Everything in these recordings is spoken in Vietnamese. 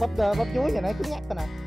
bắp bắp ờ, chuối giờ này cứng nhắc rồi nè.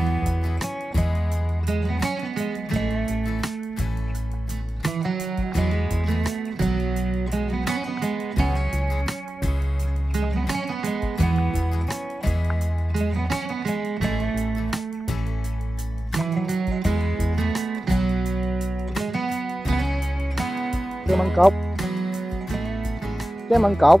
Cái măng cột.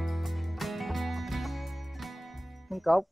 Măng cột.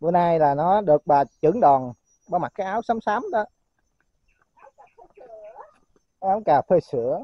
Bữa nay là nó được bà trưởng đoàn bà mặc cái áo xám xám đó. Áo cà phê sữa.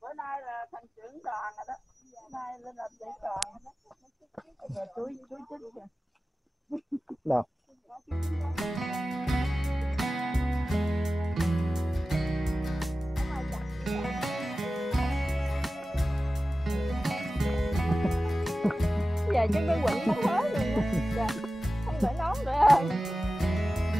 Bữa nay là thằng trưởng đoàn rồi đó. Bữa nay lên làm trưởng đoàn rồi đó túi túi chích kìa Đâu? giờ chắc nó quỵnh nó hết rồi. Dạ. không phải nón nữa ơi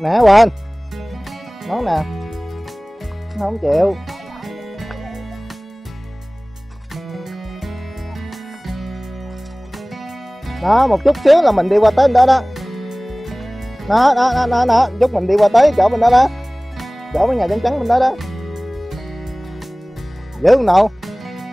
nè, quên nón nè nó không chịu đó một chút xíu là mình đi qua tới đó đó. Đó đó đó đó, đó. chút mình đi qua tới chỗ bên đó đó. Chỗ mấy nhà trắng trắng bên đó đó. Giữ không nậu.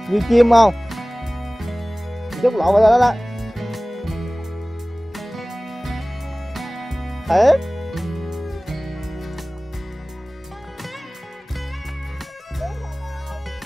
Như chim không? Chút lộ qua đó đó. Thế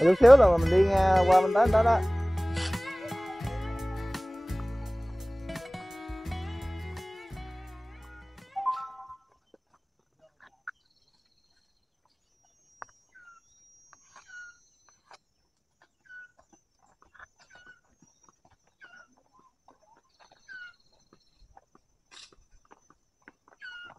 chút xíu là mình đi qua bên đó đó đó.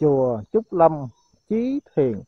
Chùa Trúc Lâm Chí Thiền.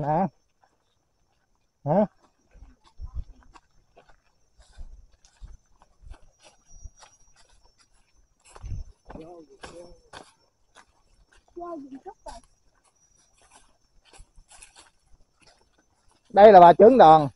Nè nè hả? Đây là bà trưởng đoàn.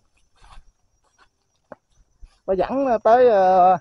Bà dẫn tới ờ,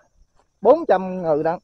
bốn 400 người đó.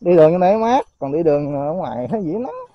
Đi đường như này mát còn đi đường ở ngoài nó dĩ nắng.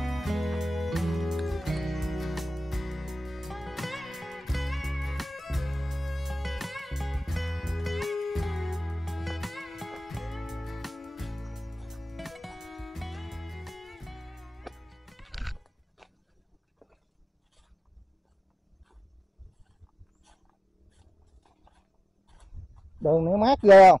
Đường nó mát ghê không?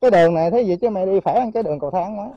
Cái đường này thấy gì chứ? Mày đi phải ăn cái đường cầu thang quá.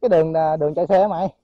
Cái đường à, đường chạy xe mày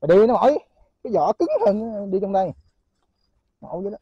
mà đi nó mỏi cái vỏ cứng hơn đi trong đây ngộ vậy đó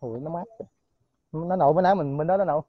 Ủa nó mát rồi nó nổ bữa nãy mình, bên đó nó nổ.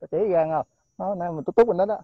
Tôi chỉ gan không? Nó nãy mình tút tút bên đó đó.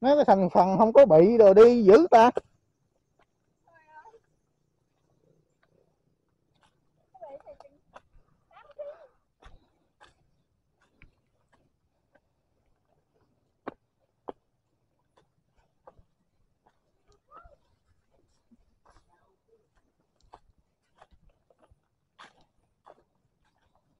Mấy cái thành phần không có bị rồi đi giữ ta.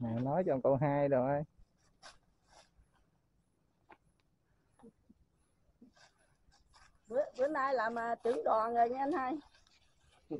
Mẹ nói cho câu hai rồi. Bữa bữa nay làm à, trưởng đoàn rồi nha anh hai.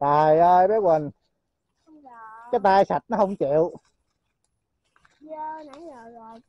Trời ơi bé quỳnh. Dạ. Cái tay sạch nó không chịu. Video nãy giờ rồi.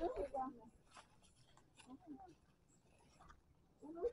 Nước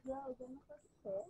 vô cho nó có sức khỏe.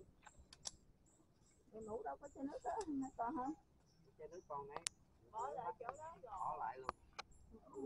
Rồi ngủ đâu có cho nước đó nó còn không cho đứa con ấy. Bỏ lại chỗ đó rồi. bỏ lại luôn. Quên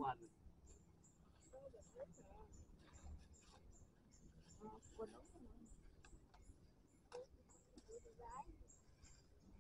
quên đúng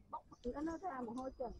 bóc nó nó ra mồ hôi chừng.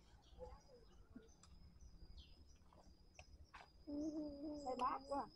Thấy bát quá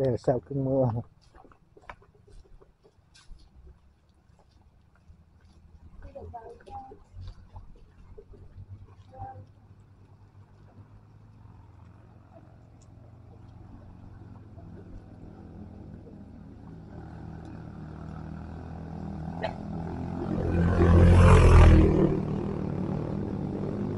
đây là sau cơn mưa.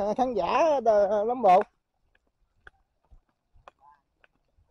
khán giả lắm bộ.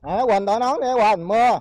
À quỳnh đổi nón nè quỳnh mưa.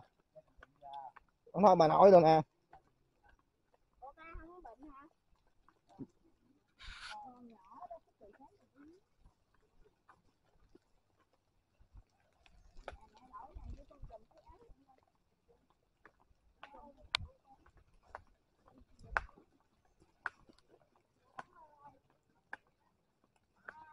Không thôi, bà nội rồi nè.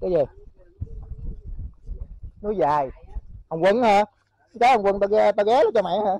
Cái gì? Núi dài. Ông quân hả? Cái ông quân tao ghé tao ghé cho mày hả?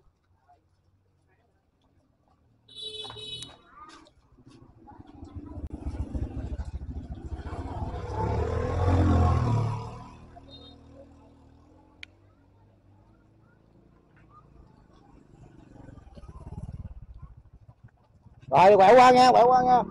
Rồi quẹo qua nha quẹo qua nha.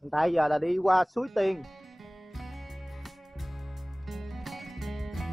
Hiện tại giờ là đi qua suối tiên.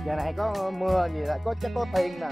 Giờ này có mưa gì là có chắc có tiền nè.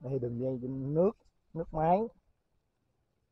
Đây, đường dây nước nước máy.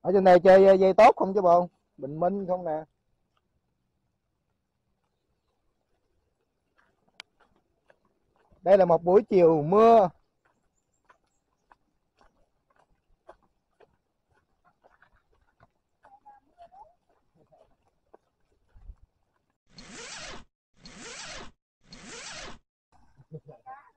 Ở trên này chơi, dây tốt không chứ, bồn? Bình minh không nè. Đây là một buổi chiều mưa.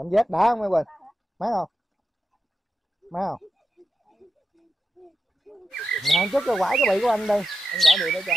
Cảm giác đã không mấy quỳnh? Mát không? Mát không? Nè anh chút cái quả cái bị của anh đi. Anh gõ điện đó cho.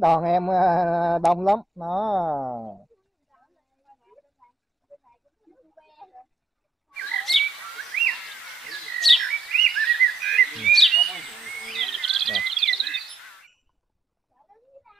Đoàn em ờ, đông lắm. Nó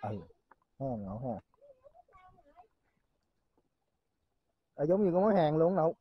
ừ. ừ Ngộ ha. À, giống như con mối hàng luôn đâu.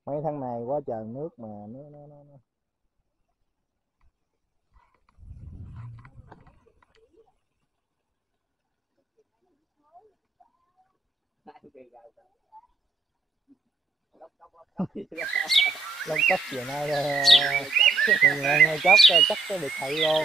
mấy tháng này quá trời nước mà nó nó nó, nó. lông cốc chiều nay ngay ờ, nghe chốc chắc cái bị thầy luôn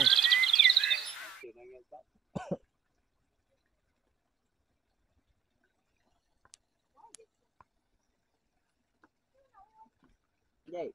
đi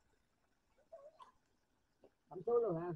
bấm số luôn ha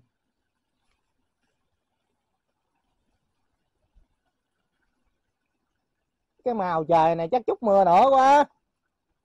cái màu trời này chắc chút mưa nữa quá.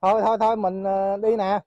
Thôi thôi thôi, mình ờ, đi nè.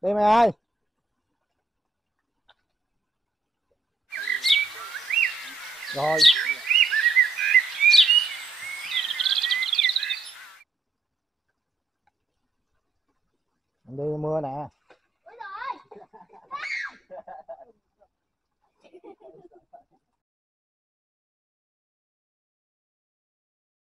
Đi mày ơi. Rồi mình đi mưa nè.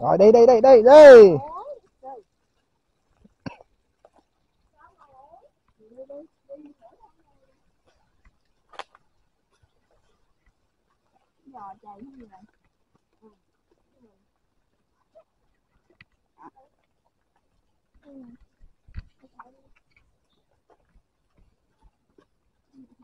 Rồi đây đây đây đây đây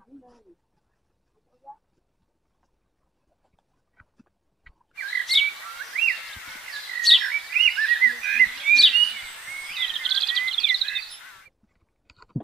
Thank you.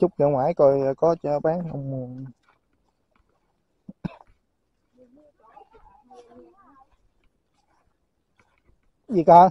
Chút ra ngoài coi có cho bán không. Gì con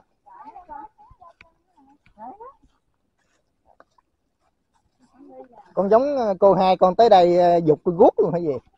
con giống ờ, cô hai con tới đây ờ, dục con guốc luôn hay gì?